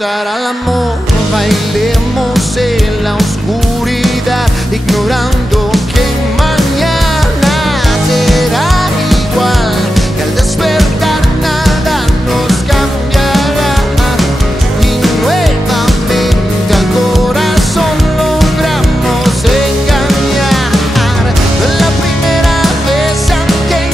estar al amor bailemos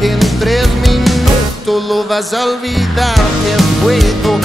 en tres minutos lo vas a olvidar, te puedo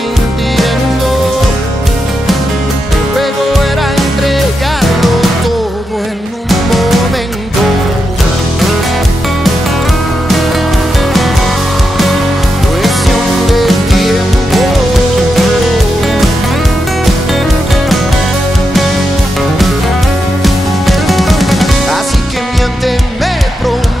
pro